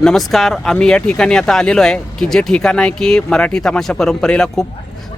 नमस्कार आम्ही या ठिकाणी आता आलेलो आहे की जे ठिकाण आहे की मराठी तमाशा परंपरेला खूप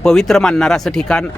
पवित्र मानणारं असं ठिकाण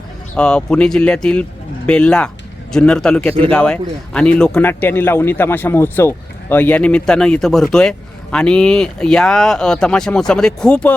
पुणे जिल्ह्यातील बेल्ला जुन्नर तालुक्यातील गाव आहे. आणि लोकनाट्य आणि लावणी तमाशा महोत्सव या निमित्तानं इथं भरतोय. आणि या तमाशा महोत्सवामध्ये खूप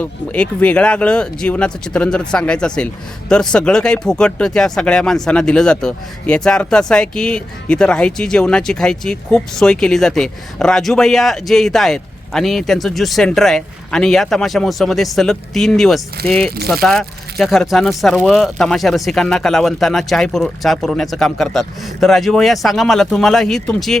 एक वेगळं आगळं जीवनाचं चित्रण जर सांगायचं असेल तर सगळं काही फुकट त्या सगळ्या माणसांना दिलं जातं. याचा अर्थ असा आहे की इथं राहायची जेवणाची खायची खूप सोय केली जाते. राजू भैया जे इथं आहेत आणि त्यांचं ज्यूस सेंटर आहे आणि या तमाशा महोत्सवामध्ये सलग तीन दिवस ते स्वतः स्वतःच्या खर्चानं सर्व तमाशा रसिकांना कलावंतांना चाय पुरव चहा पुरवण्याचं काम करतात. तर राजू भैया सांगा मला तुम्हाला ही तुमची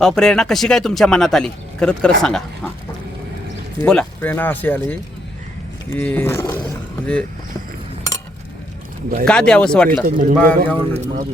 प्रेरणा कशी काय तुमच्या मनात आली? करत करत सांगा. हां. बोला. प्रेरणा अशी आली की म्हणजे का द्यावंसं वाटलं? बाहेरगावून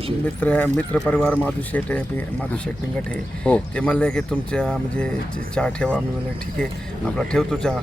मित्र मित्र परिवार माधू पि- माधू शेट पिंगट हे हो. ते म्हणले की तुमच्या म्हणजे च- चहा ठेवा. मी म्हणलं ठीक आहे आपला ठेवतो चहा.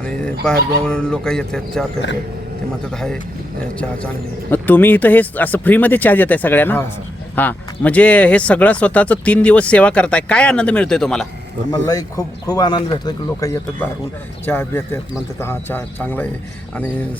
आणि बाहेरगावून लोक येतात चहा पितात. ते म्हणतात हाय अं, चहा चांगली. मग तुम्ही इथं हे असं फ्रीमध्ये चहा देत आहे सगळ्यांना? हां सर. हां म्हणजे हे सगळं स्वतःचं तीन दिवस सेवा करताय. काय आनंद मिळतोय तुम्हाला? मलाही खूप खूप आनंद भेटतो की लोक येतात बाहेरून चहा पितात म्हणतात हा चहा चांगला आहे. आणि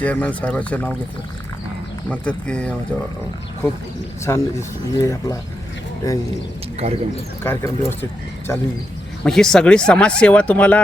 चेअरमॅन साहेबाचे नाव घेतात म्हणतात की म्हणजे, खूप छान हे आपला कार्यक्रम कार्यक्रम व्यवस्थित चालू आहे. मग ही सगळी समाजसेवा तुम्हाला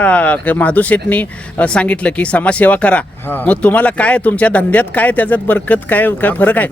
अ, माधू शेटनी अ, सांगितलं की समाजसेवा करा. हां. मग तुम्हाला काय तुमच्या धंद्यात काय त्याच्यात बरकत काय काय फरक आहे?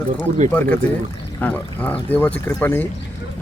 बरकत आहे. हां. हां देवाची कृपाने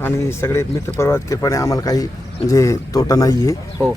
आणि सगळे मित्रपरिवार कृपाने आम्हाला काही म्हणजे तोटा नाही आहे हो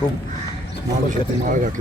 खूप.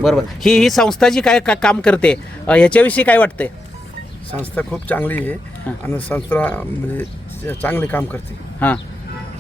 बरोबर. ही ही संस्था जी काय का- काम करते ह्याच्याविषयी काय वाटतंय? संस्था खूप चांगली आहे आणि संस्था म्हणजे चांगले काम करते. हां.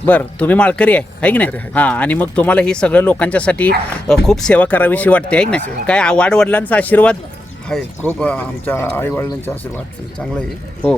बरं तुम्ही माळकरी आहे है की नाही? आहे. हां आणि मग तुम्हाला ही सगळं लोकांच्यासाठी अ, खूप सेवा करावीशी वाटते आहे की नाही? काय वाडवडिलांचा आशीर्वाद? आहे खूप आमच्या आई वडिलांचा आशीर्वाद चांगला आहे. हो.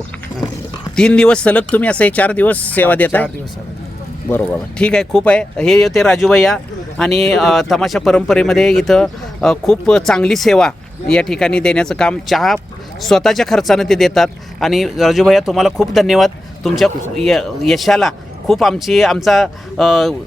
तीन दिवस सलग तुम्ही असं हे चार दिवस सेवा देताय? चार दिवस आहे. बरोबर. ठीक आहे खूप आहे. हे होते राजूभैया आणि अ, तमाशा परंपरेमध्ये इथं अ, खूप चांगली सेवा या ठिकाणी देण्याचं काम चहा स्वतःच्या खर्चानं ते देतात. आणि राजूभैया तुम्हाला खूप धन्यवाद. तुमच्या य- यशाला खूप आमची आमचा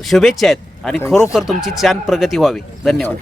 शुभेच्छा आहेत. आणि खरोखर तुमची छान प्रगती व्हावी. धन्यवाद.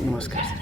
नमस्कार.